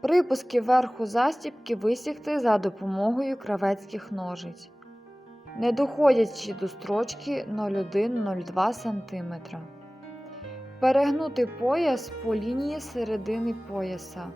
Припуски верху застібки висікти за допомогою кравецьких ножиць, не доходячи до строчки 0,1-0,2 см. Перегнути пояс по лінії середини пояса,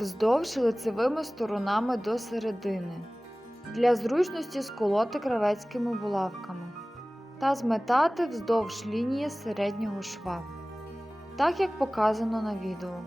вздовж лицевими сторонами до середини, для зручності сколоти кравецькими булавками. Та зметати вздовж лінії середнього шва, так як показано на відео.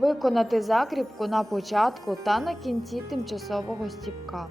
Виконати закріпку на початку та на кінці тимчасового стіпка.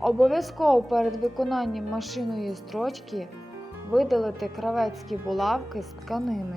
Обов'язково перед виконанням машинної строчки видалити кравецькі булавки з тканини.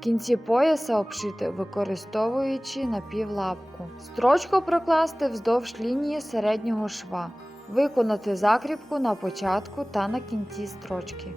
Кінці пояса обшити, використовуючи напівлапку. Строчку прокласти вздовж лінії середнього шва. Виконати закріпку на початку та на кінці строчки.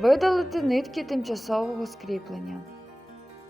Видалити нитки тимчасового скріплення.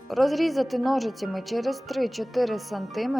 Розрізати ножицями через 3-4 см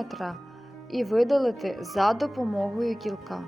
і видалити за допомогою кілка.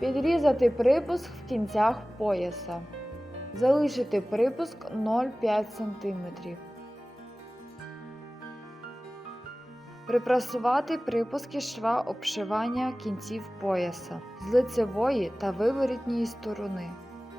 Підрізати припуск в кінцях пояса. Залишити припуск 0,5 см. Припрасувати припуски шва обшивання кінців пояса з лицевої та виворітньої сторони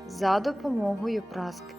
за допомогою праски.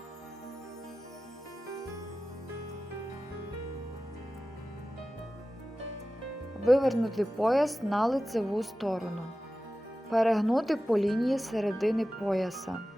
Вивернути пояс на лицеву сторону. Перегнути по лінії середини пояса.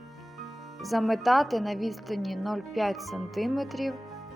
Заметати на відстані 0,5 см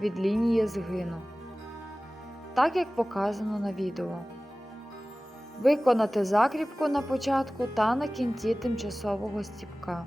від лінії згину. Так як показано на відео. Виконати закріпку на початку та на кінці тимчасового стіпка.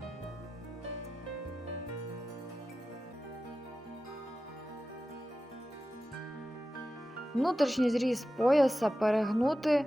Внутрішній зріз пояса перегнути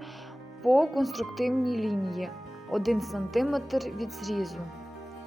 по конструктивній лінії 1 см від зрізу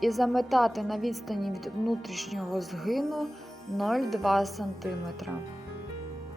і заметати на відстані від внутрішнього згину 0,2 см.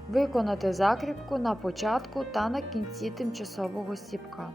Виконати закріпку на початку та на кінці тимчасового стіпка.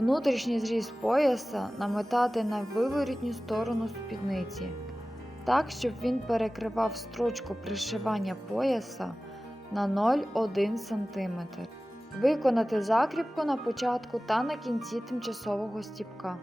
Внутрішній зріз пояса наметати на виворітню сторону спідниці, так, щоб він перекривав строчку пришивання пояса на 0,1 см. Виконати закріпку на початку та на кінці тимчасового стіпка.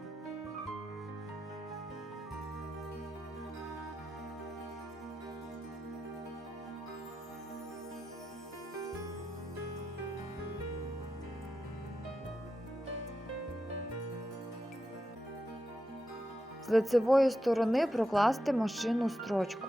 З лицевої сторони прокласти машинну строчку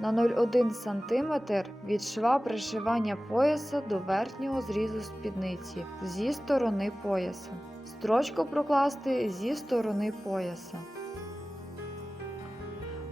на 0,1 см від шва пришивання пояса до верхнього зрізу спідниці зі сторони пояса. Строчку прокласти зі сторони пояса.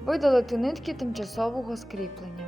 Видалити нитки тимчасового скріплення.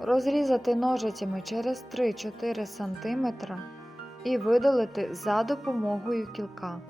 Розрізати ножицями через 3-4 см і видалити за допомогою кілка.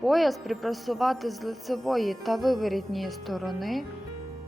Пояс припрасувати з лицевої та виворітньої сторони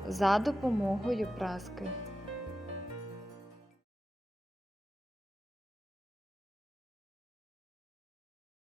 за допомогою праски.